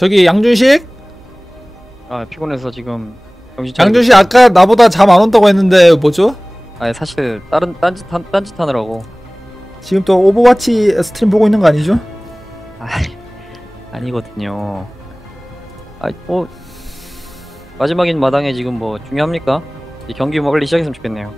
저기 양준식? 아 피곤해서 지금 정신 차리고 양준식 아까 나보다 잠 안 온다고 했는데 뭐죠? 아니 사실 다른 딴짓 한- 딴짓 하느라고 지금 또 오버워치 stream 보고 있는 거 아니죠? 아 아니거든요 아 뭐 마지막인 마당에 지금 뭐 중요합니까? 이 경기 뭐 빨리 시작했으면 좋겠네요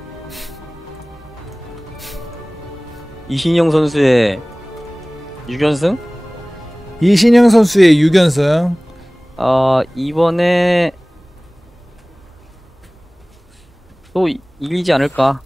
이신형 선수의 6연승? 이신영 선수의 6연승 아 이번에 또 이- 이기지 않을까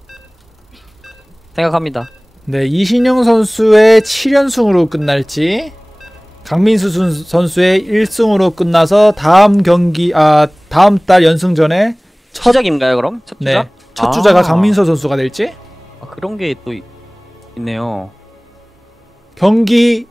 생각합니다 네 이신영 선수의 7연승으로 끝날지 강민수 선- 선수의 1승으로 끝나서 다음 경기 아 다음 달 연승전에 첫 주작인가요 그럼? 첫 네, 주작? 첫 주자가 아. 강민수 선수가 될지 아, 그런 게 또 있네요 경기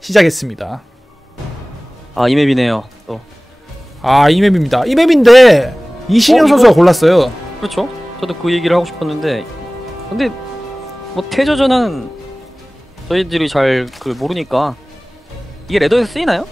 시작했습니다. 아 이맵이네요 또 아 이 맵입니다. 이 맵인데 이신영 어, 선수가 골랐어요. 그렇죠 저도 그 얘기를 하고 싶었는데 근데 뭐 태저전은 저희들이 잘 그 모르니까 이게 레더에서 쓰이나요?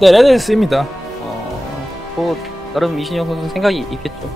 네 레드스입니다. 어 뭐 나름 이신영 선수 생각이 있겠죠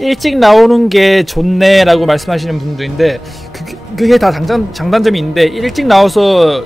일찍 나오는 게 좋네라고 말씀하시는 분들인데 그게, 그게 다 장단, 장단점이 있는데 일찍 나와서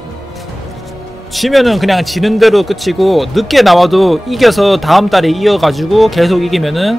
지면은 그냥 지는 대로 끝이고 늦게 나와도 이겨서 다음 달에 이어가지고 계속 이기면은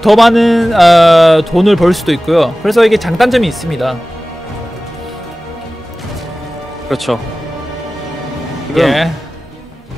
더 많은 아, 돈을 벌 수도 있고요. 그래서 이게 장단점이 있습니다. 그렇죠 지금 예.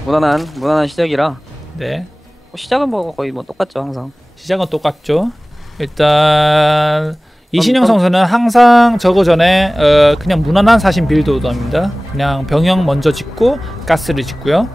무난한 무난한 시작이라 네. 뭐 시작은 뭐 거의 뭐 똑같죠 항상 시작은 똑같죠. 일단 이신형 음, 음. 선수는 항상 저거 전에 어, 그냥 무난한 사신 build order입니다. 그냥 병영 먼저 짓고 가스를 짓고요.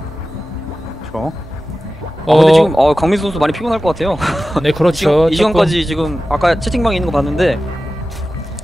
그렇죠 아 어, 근데 지금 어 강민수 선수 많이 피곤할 것 같아요 네 그렇죠. 이 시간까지 지금 아까 채팅방에 있는 거 봤는데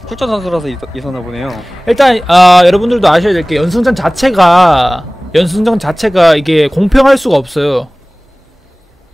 출전 선수라서 있, 있었나 보네요. 일단 아, 여러분들도 아셔야 될 게 연승전 자체가 연승전 자체가 이게 공평할 수가 없어요.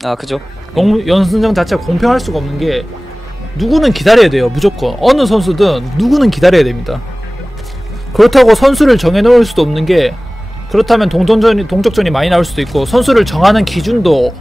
아 그죠? 공, 연승전 자체가 공평할 수가 없는 게 누구는 기다려야 돼요 무조건. 어느 선수든 누구는 기다려야 됩니다. 그렇다고 선수를 정해놓을 수도 없는 게 그렇다면 동전전이 동적전이 많이 나올 수도 있고 선수를 정하는 기준도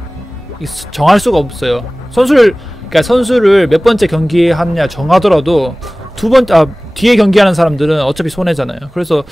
있- 정할 수가 없어요. 선수를 그러니까 선수를 몇 번째 경기하느냐 정하더라도 두 번 아, 뒤에 경기하는 사람들은 어차피 손해잖아요. 그래서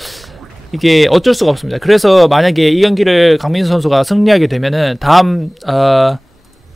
이게 어쩔 수가 없습니다. 그래서 만약에 이 경기를 강민수 선수가 승리하게 되면은 다음 어,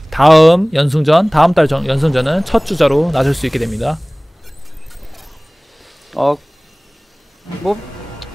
다음 연승전, 다음 달 정, 연승전은 첫 주자로 나설 수 있게 됩니다. 어 뭐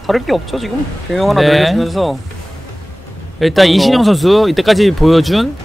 다를 게 없죠 지금 병영 하나 네. 늘려주면서 일단 어. 이신형 선수 이때까지 보여준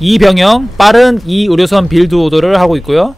이병영 빠른 이 의료선 build order를 하고 있고요.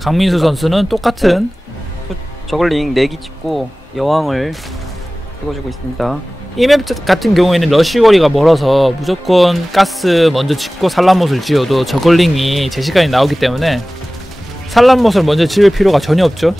강민수 선수는 똑같은 저글링 4기 찍고 여왕을 찍어주고 있습니다. 이 맵 같은 경우에는 러시거리가 멀어서 무조건 가스 먼저 짓고 산란못을 지어도 저글링이 제 시간이 나오기 때문에 산란못을 먼저 지을 필요가 전혀 없죠.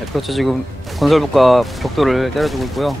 네, 그렇죠 지금 건설부가 벽돌을 때려주고 있고요.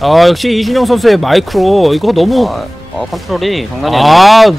아 역시 이신영 선수의 마이크로 이거 너무 아, 아 컨트롤이 장난이 아니에요.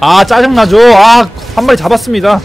아, 아 짜증나죠. 아, 한 마리 잡았습니다.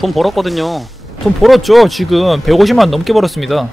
돈 벌었거든요. 돈 벌었죠. 지금 150만 넘게 벌었습니다.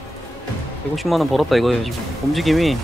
150만 원 벌었다 이거예요 지금 움직임이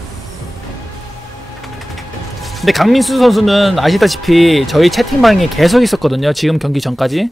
근데 강민수 선수는 아시다시피 저희 채팅방에 계속 있었거든요. 지금 경기 전까지.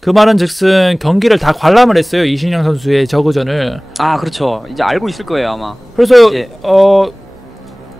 그 말은 즉슨 경기를 다 관람을 했어요. 이신영 선수의 저그전을. 아 그렇죠 이제 알고 있을 거예요 아마. 그래서 예. 어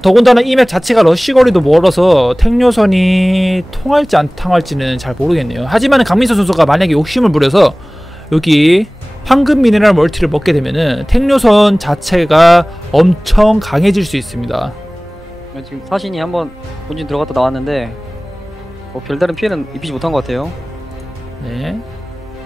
더군다나 이 맵 자체가 러시 거리도 멀어서 택요선이 통할지 안 통할지는 잘 모르겠네요. 하지만 강민수 선수가 만약에 욕심을 부려서 여기 황금 미네랄 멀티를 먹게 되면은 택요선 자체가 엄청 강해질 수 있습니다. 지금 사신이 한번 본진 들어갔다 나왔는데 뭐 별다른 피해는 입히지 못한 것 같아요. 네.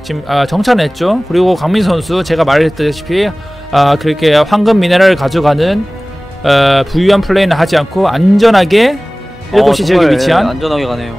지금 아, 정찰했죠. 그리고 강민수 선수 제가 말했다시피 아 그렇게 황금 미네랄을 가져가는 어, 부유한 플레이는 하지 않고 안전하게 7시 어, 지역에 위치한 예, 안전하게 가네요.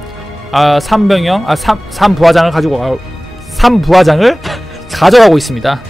아, 삼병영, 아, 삼, 삼부화장을 가지고 가, 삼부화장을 가져가고 있습니다.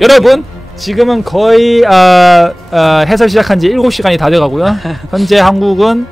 여러분, 지금은 거의 아, 아, 해설 시작한 지 7시간이 다 돼가고요. 현재 한국은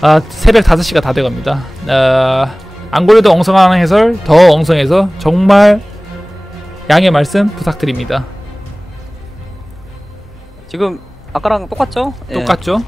아, 새벽 5시가 다 돼갑니다. 아, 안 그래도 엉성한 해설, 더 엉성해서 정말 양해 말씀 부탁드립니다. 지금 아까랑 똑같죠? 예, 똑같죠?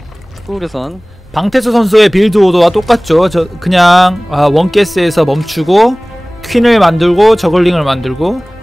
후우려선 방태수 선수의 빌드 오더와 똑같죠. 저 그냥 아, one가스에서 멈추고 퀸을 만들고 저글링을 만들고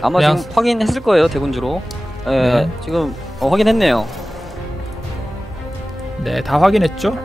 아마 그냥- 지금 확인했을 거예요 대군주로. 예, 네. 지금 어, 확인했네요. 네, 다 확인했죠.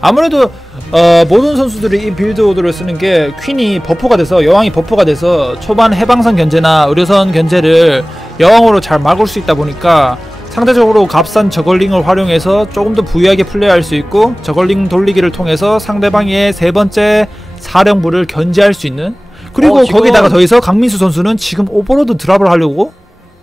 아무래도 어, 모든 선수들이 이 build order를 쓰는 게 퀸이 buff가 돼서 여왕이 buff가 돼서 초반 해방선 견제나 의료선 견제를 여왕으로 잘 막을 수 있다 보니까 상대적으로 값싼 저글링을 활용해서 조금 더 부유하게 플레이할 수 있고 저글링 돌리기를 통해서 상대방의 세 번째 사령부를 견제할 수 있는 그리고 어, 지금- 거기다가 더해서 강민수 선수는 지금 오버로드 drop을 하려고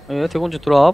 예, 대군주 drop.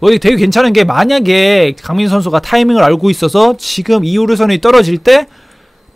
뭐 이게 되게 괜찮은 게 만약에 강민 선수가 타이밍을 알고 있어서 지금 이의료선이 떨어질 때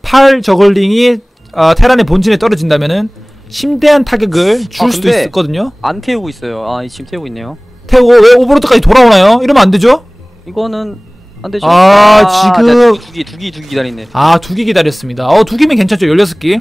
팔 저글링이 아, 테란의 본진에 떨어진다면은 심대한 타격을 줄 아, 수도 근데- 있었거든요. 안 태우고 있어요. 아, 이 지금 태우고 있네요. 태고 왜 오버로드까지 돌아오나요? 이러면 안 되죠? 이거는 안 되죠. 아, 지금- 두기 두기 두기 기다리네. 아 두 기 기다렸습니다. 어 두 기면 괜찮죠. 16기.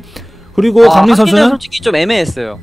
그리고 아, 강민 선수는 네. 솔직히 좀 애매했어요.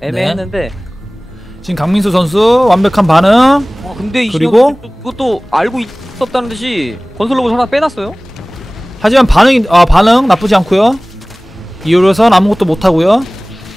애매했는데 지금 강민수 선수 완벽한 반응. 어, 근데 이 그리고- 그리고 그것도 알고 있었다는 듯이 건설 로봇 하나 빼놨어요. 하지만 반응이 아 반응 나쁘지 않고요. 이후로선 아무것도 못 하고요.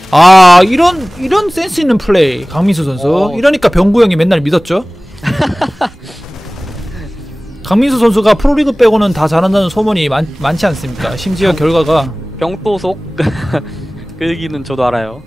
아 이런 이런 센스 있는 플레이 강민수 선수. 어. 이러니까 병구 형이 맨날 믿었죠. 강민수 선수가 프로리그 빼고는 다 잘한다는 소문이 많, 많지 않습니까? 심지어 결과가 병도속 그 얘기는 저도 알아요.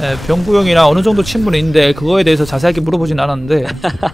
예, 병구 형이랑 어느 정도 친분이 있는데 그거에 대해서 자세하게 물어보진 않았는데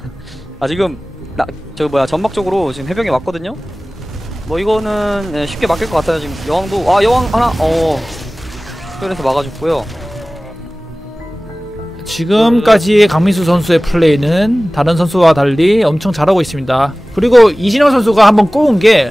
아 지금 나 저 뭐야 점막 쪽으로 지금 해병이 왔거든요. 뭐 이거는 예, 쉽게 막힐 것 같아요. 지금 여왕도 아 여왕 하나 어 그래서 막아줬고요. 지금까지 강민수 선수의 플레이는 다른 선수와 달리 엄청 잘하고 있습니다. 그리고 이신형 선수가 한번 꼬은 게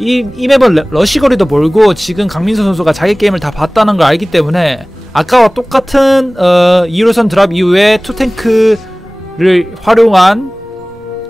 이, 이 map은 러- 러시 거리도 멀고 지금 강민수 선수가 자기 게임을 다 봤다는 걸 알기 때문에 아까와 똑같은 어, 의료선 drop 이후에 two 탱크를 활용한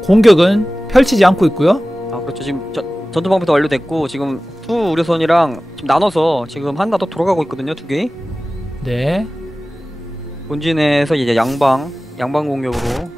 공격은 펼치지 않고 있고요. 아 그렇죠. 지금 저, 전투 방패 완료됐고 지금 two 의료선이랑 지금 나눠서 지금 하나 더 돌아가고 있거든요. 두 개. 네. 본진에서 이제 양방 양방 공격으로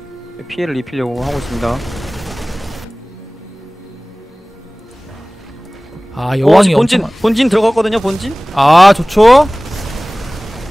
피해를 입히려고 하고 있습니다. 아 어, 여왕이 본진 엄청 본진 들어갔거든요. 본진. 아 좋죠.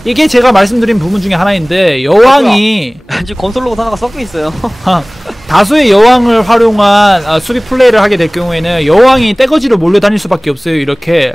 이게 제가 말씀드린 부분 중에 하나인데 여왕이 지금 건설 로봇 하나가 섞여 있어요. 다수의 여왕을 활용한 아, 수비 플레이를 하게 될 경우에는 여왕이 떼거지로 몰려다닐 수밖에 없어요 이렇게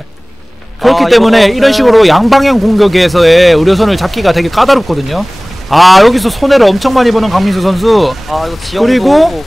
그렇기 아, 때문에 이런 식으로 양방향 공격에서의 의료선을 잡기가 되게 까다롭거든요 아 여기서 손해를 엄청 많이 보는 강민수 선수 아 그리고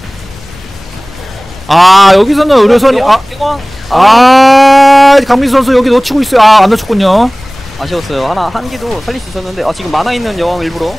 아 여기서는 의료선이 아, 여왕 아 강민수 선수 여기 놓치고 있어요. 아 안 놓쳤군요. 아쉬웠어요. 하나 한 개도 살릴 수 있었는데 아 지금 만화 있는 여왕 일부러.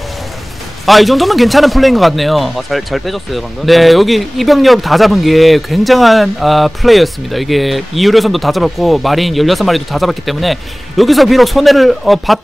아 이 정도면 괜찮은 플레이인 것 같네요. 아 잘 잘 빼줬어요 방금. 네 여기 이병력 다 잡은 게 굉장한 아, 플레이였습니다. 이게 이유료선도 다 잡았고 마린 16마리도 다 잡았기 때문에 여기서 비록 손해를 어, 받,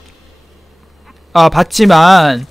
아, 받지만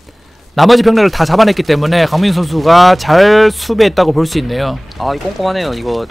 나머지 병력을 다 잡아냈기 때문에 강민 선수가 잘 수비했다고 볼 수 있네요. 아 이거 꼼꼼하네요. 이거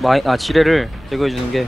마이 아 지뢰를 제거해 주는 게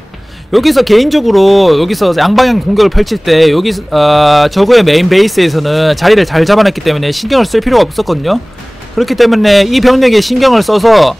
여기서 개인적으로 여기서 양방향 공격을 펼칠 때 여기 어, 저그의 main base에서는 자리를 잘 잡아냈기 때문에 신경을 쓸 필요가 없었거든요. 그렇기 때문에 이 병력에 신경을 써서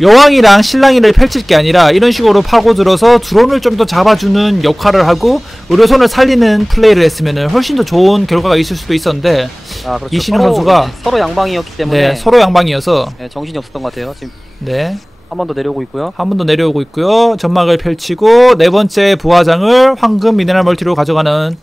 여왕이랑 실랑이를 펼칠 게 아니라 이런 식으로 파고들어서 드론을 좀 더 잡아주는 역할을 하고 의료선을 살리는 플레이를 했으면 훨씬 더 좋은 결과가 있을 수도 있었는데 아 그렇죠. 이신형 선수가- 서로 양방이었기 때문에 네 서로 양방이어서 네, 정신이 없었던 것 같아요. 지금 네 한 번 더 내려오고 있고요. 한 번 더 내려오고 있고요. 전막을 펼치고 네 번째 부화장을 황금 미네랄 멀티로 가져가는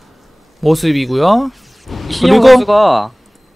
모습이고요. 이신영 선수가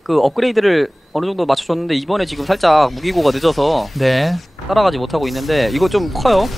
그 업그레이드를 어느 정도 맞춰줬는데 이번에 지금 살짝 무기고가 늦어서 네. 따라가지 못하고 있는데 이거 좀 커요.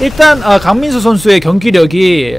일단 아, 강민수 선수의 경기력이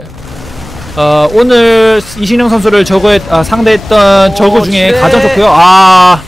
어, 오늘 이신영 선수를 저거에 아, 상대했던 오, 저거 중에. 가장 좋고요. 아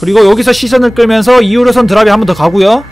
그리고 여기서 시선을 끌면서 이후로선 드랍이 한 번 더 가고요.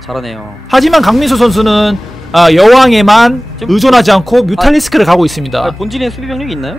잘하네요. 하지만 강민수 선수는 아, 여왕에만 좀- 의존하지 않고 뮤탈리스크를 가고 있습니다. 아, 본진에 수비 병력이 있나요?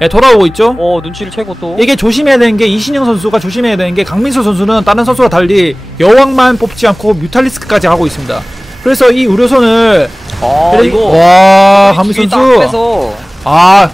예, 돌아오고 있죠. 어 눈치를 채고 또. 이게 조심해야 되는 게 이신영 선수가 조심해야 되는 게 강민수 선수는 다른 선수와 달리 여왕만 뽑지 않고 뮤탈리스크까지 하고 있습니다. 그래서 이 의료선을 아 그래- 이거 와 강민수 선수 아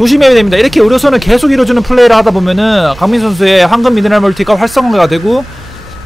조심해야 됩니다. 이렇게 의료선을 계속 이뤄주는 플레이를 하다 보면은 강민 선수의 황금 미네랄 멀티가 활성화가 되고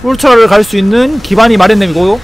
울트라를 갈 수 있는 기반이 마련되고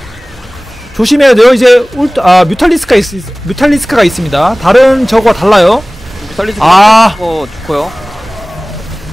조심해야 돼요. 이제 울트 아 뮤탈리스크가 있, 뮤탈리스크가 있습니다. 다른 저거와 달라요. 뮤탈리스 아. 거 좋고요.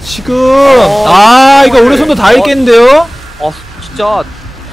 지금 어, 아 이거 이거를- 의료선도 다 어. 있겠는데요. 어 진짜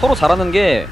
서로 잘하는 게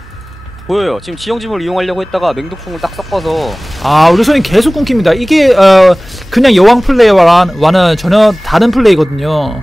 보여요. 지금 지형짐을 이용하려고 했다가 맹독풍을 딱 섞어서 아 의료선이 계속 끊깁니다. 이게 어 그냥 여왕 플레이와는 전혀 다른 플레이거든요.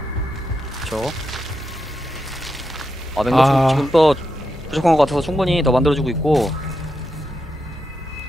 그렇죠. 아 맹독풍 아. 지금 또 부족한 것 같아서 충분히 더 만들어주고 있고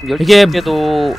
이게- 12개도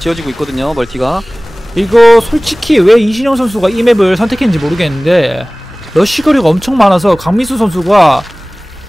지어지고 있거든요. 멀티가. 이거 솔직히 왜 이신영 선수가 이 맵을 선택했는지 모르겠는데 러쉬 거리가 엄청 많아서 강민수 선수가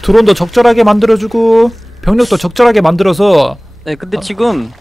드론도 적절하게 만들어주고 병력도 적절하게 만들어서 네, 근데 아. 지금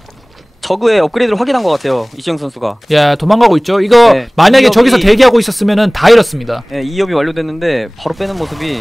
저그의 업그레이드를 확인한 것 같아요. 이신형 선수가. 야 도망가고 있죠. 이거 네, 만약에 공격이- 저기서 대기하고 있었으면은 다 잃었습니다. 네, 2업이 완료됐는데 바로 빼는 모습이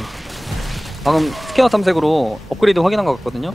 방금 스캐너 탐색으로 업그레이드 확인한 것 같거든요.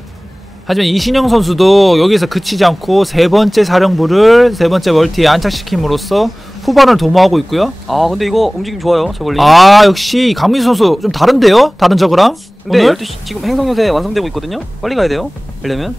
하지만 이신형 선수도 여기서 그치지 않고 세 번째 사령부를 세 번째 멀티에 안착시킴으로써 후반을 도모하고 있고요. 아 근데 이거 움직임 좋아요 저걸리. 아 역시 강민수 선수 좀 다른데요? 다른 저거랑 근데 오늘? 12시 지금 행성 요새 완성되고 있거든요. 빨리 가야 돼요. 되려면.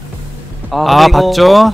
아, 근데 이거 봤죠.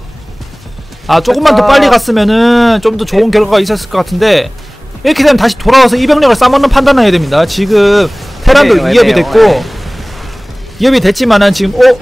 아 조금만 더 빨리 갔으면은 좀 더 좋은 결과가 있었을 것 같은데 이렇게 되면 다시 돌아와서 이병력을 싸먹는 판단을 해야 됩니다. 지금 테란도 애매해요, 2업이 애매해요. 됐고 네. 2업이 됐지만은 지금 어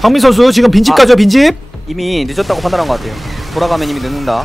강민 선수 지금 빈집 아. 가죠 빈집? 이미 늦었다고 판단한 것 같아요. 돌아가면 이미 늦는다.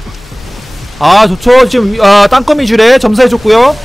아 좋죠. 지금 아 땅거미 지뢰 점사해줬고요.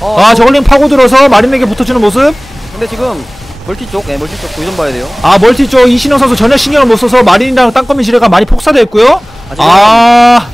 어, 아 또- 저글링 파고들어서 마린에게 붙어주는 모습. 근데 지금 멀티 쪽, 네 멀티 쪽 도 좀 봐야 돼요. 아 멀티 쪽 이신형 선수 전혀 신경을 못 써서 마린이랑 땅거미 지뢰가 많이 폭사됐고요. 아, 지금 아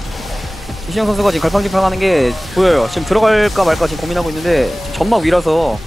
이신형 선수가 지금 갈팡질팡하는 게 보여요. 지금 들어갈까 말까 지금 고민하고 있는데 지금 점막 위라서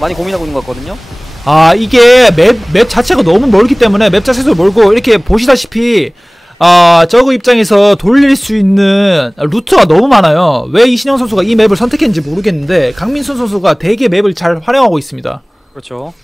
많이 고민하고 있는 것 같거든요. 아 이게 맵, 맵 자체가 너무 멀기 때문에 맵 자체도 멀고 이렇게 보시다시피 아 저그 입장에서 돌릴 수 있는 루트가 너무 많아요 왜 이신영 선수가 이 맵을 선택했는지 모르겠는데 강민순 선수가 되게 맵을 잘 활용하고 있습니다 그렇죠.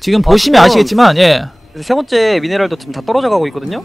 지금 보시면 지금- 아시겠지만 예 세 번째 미네랄도 지금 다 떨어져 가고 있거든요.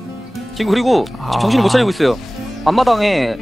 지금 그리고 아. 정신을 못 차리고 있어요. 앞마당에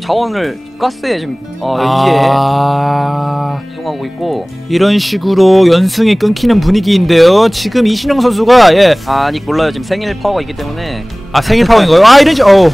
자원을 가스에 지금 어 아... 이제 이용하고 있고 이런 식으로 연승이 끊기는 분위기인데요 지금 이신영 선수가 예 아, 아니 몰라요 지금 생일 파워가 있기 때문에 아 생일 파워인가요? 아 이런 식 어.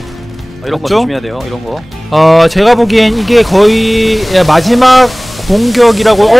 어, 이런 거 맞죠? 조심해야 돼요. 이런 거. 어 제가 보기엔 이게 거의 예, 마지막 공격이라고 오!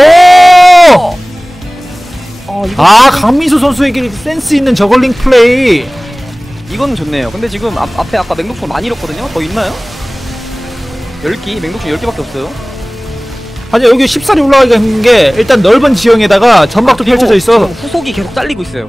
어 이거 아 강민수 선수에게 센스 있는 저글링 플레이 이건 좋네요. 근데 지금 앞, 앞에 아까 맹독충 많이 잃었거든요. 더 있나요? 10기, 맹독충 10개밖에 없어요. 하지만 여기 쉽사리 올라가기가 힘든 게 일단 넓은 지형에다가 점막도 그리고 펼쳐져 있어 후속이 계속 잘리고 있어요.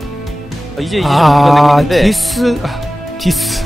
아, 이제 이제 좀아 있는데 this 아, this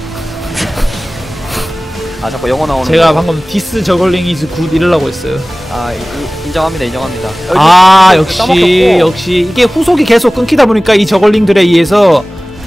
아 자꾸 영어 나오는 제가 거. 방금 this Zergling is good 이러려고 했어요 아 이, 이, 인정합니다 인정합니다. 아 여기 역시 까먹혔고. 역시 이게 후속이 계속 끊기다 보니까 이 저글링들에 의해서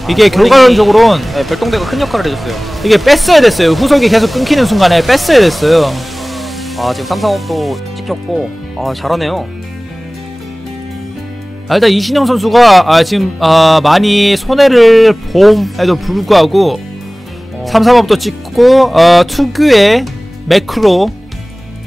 이게 아, 저글링이- 결과론적으로는 네, 별동대가 큰 역할을 해줬어요. 이게 뺐어야 됐어요 후속이 계속 끊기는 순간에 뺐어야 됐어요 아 지금 삼성업도 찍혔고 아 잘하네요. 아, 일단 이신영 선수가 아, 지금 아, 많이 손해를 봄에도 불구하고 어, 3, 3업도 찍고 어, 특유의 매크로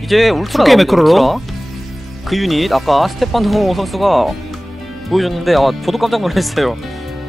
이제 울트라 나옵니다, 매크로로. 울트라. 그 유닛 아까 스테파노 선수가 보여줬는데 아 저도 깜짝 놀랐어요.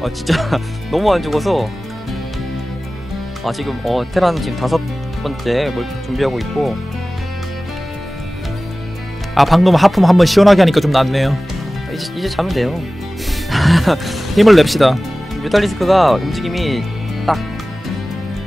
아 진짜 너무 안 죽어서 아 지금 어 테란 지금 다섯 번째 뭘 준비하고 있고 아 방금 하품 한번 시원하게 하니까 좀 낫네요 아, 이제 이제 자면 돼요. 힘을 냅시다 뮤탈리스크가 움직임이 딱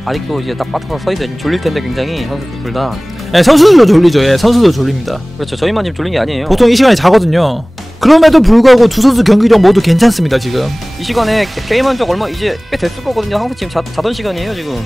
아직도 이제 딱 빠져서 서 있어요. 지금 졸릴 텐데 굉장히 선수들 둘 다. 네, 선수도 졸리죠 예 선수도 졸립니다 그렇죠. 저희만 지금 졸린 게 아니에요. 보통 이 시간에 자거든요 그럼에도 불구하고 두 선수 경기력 모두 괜찮습니다 지금. 이 시간에 게- 게임한 적 얼마 이제 꽤 됐을 거거든요. 항상 지금 자, 자던 시간이에요 지금.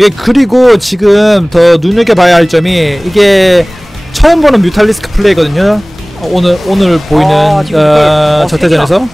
예 그리고 지금 더 눈여겨봐야 할 점이 이게 처음 보는 뮤탈리스크 플레이거든요. 어, 오늘 오늘 보이는 아, 어, 어, 저태전에서.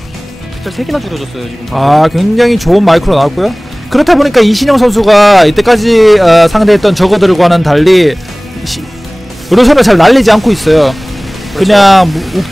숫자 세 개나 줄여줬어요 지금. 아 굉장히 좋은 마이크로 나왔고요. 그렇다 보니까 이신영 선수가 이때까지 어, 상대했던 저거들과는 달리 시, 의료선을 잘 날리지 않고 있어요. 그냥 무-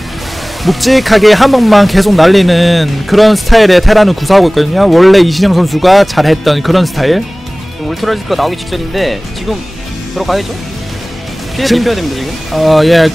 묵- 묵직하게 한 번만 계속 날리는 그런 스타일의 테란을 구사하고 있거든요 원래 이신영 선수가 잘했던 그런 스타일 지금 울트라 리스크가 나오기 직전인데 지금 들어가야죠? 피해 지금- 입혀야 됩니다 지금. 어, 예.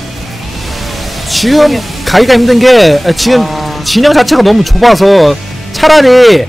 지금 가기가 힘든 게 아, 지금 아, 진영 자체가 너무 좁아서 차라리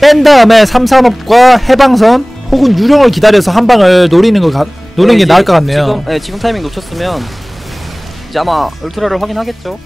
뺀 다음에 3산업과 해방선 혹은 유령을 기다려서 한 방을 노리는 거 가, 노리는 네, 게 나을 것 같네요. 지금, 네, 지금 타이밍 놓쳤으면 이제 아마 울트라를 확인하겠죠.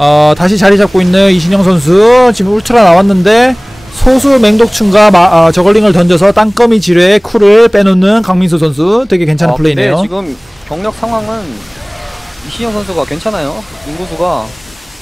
어, 다시 자리 잡고 있는 이신영 선수 지금 울트라 나왔는데 소수 맹독충과 마, 아, 저걸링을 던져서 땅거미 지뢰에 쿨을 빼놓는 강민수 선수 되게 괜찮은 아, 플레이네요. 근데 지금 경력 상황은 이신영 선수가 괜찮아요. 인구수가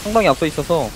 상당히 앞서 있어서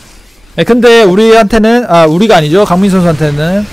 네, 근데 우리한테는 아 우리가 아니죠 강민수 선수한테는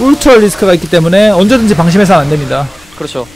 울트라 리스크가 있기 때문에 언제든지 방심해서는 안 됩니다. 그렇죠.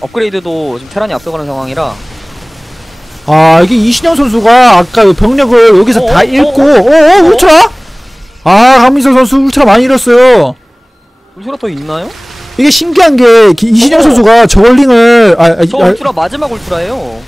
업그레이드도 지금 테란이 앞서가는 상황이라 아 이게 이신영 선수가 아까 병력을 여기서 어, 다 어, 잃고 어, 어 어 울트라? 아 강민수 선수 울트라 많이 잃었어요. 울트라 더 있나요? 이게 신기한 게 기- 이신영 어. 선수가 저걸링을 아, 아, 저 아, 울트라 마지막 울트라예요.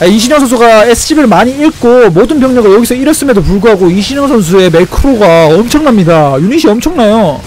아, 이신영 선수가 SCB를 많이 잃고 모든 병력을 여기서 잃었음에도 불구하고 이신영 선수의 매크로가 엄청납니다. 유닛이 엄청나요.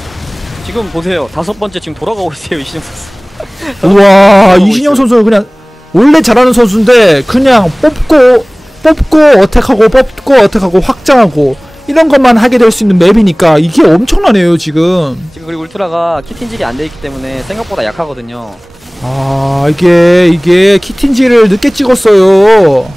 지금 보세요. 다섯 번째 지금 돌아가고 있어요 이신영 선수. 우와 이신영. 선수는 그냥 원래 잘하는 선수인데 그냥 뽑고 뽑고 어택하고 뽑고 어택하고 확장하고 이런 것만 하게 될 수 있는 맵이니까 이게 엄청나네요 지금. 지금 그리고 울트라가 키틴질이 안 돼 있기 때문에 생각보다 약하거든요. 아 이게 이게 키틴지를 늦게 찍었어요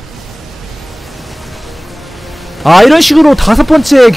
아 이런 식으로 다섯 번째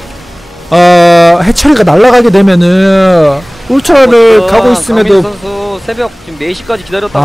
어 해처리가 날아가게 되면은 울트라를 어, 가고 있음에도 선수 새벽 지금 4시까지 기다렸다가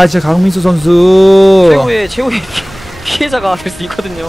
아 진짜 강민수 선수. 최후의 최후의 피해자가 될 수 있거든요.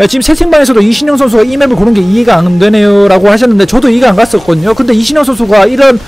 야, 지금 채팅방에서도 이신영 선수가 이 맵을 고른 게 이해가 안 되네요 라고 하셨는데 저도 이해가 안 갔었거든요. 근데 이신영 선수가 이런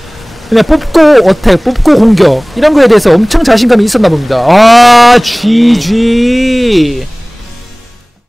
그냥 뽑고 어택 뽑고 공격 이런 거에 대해서 엄청 자신감이 있었나 봅니다. 아 GG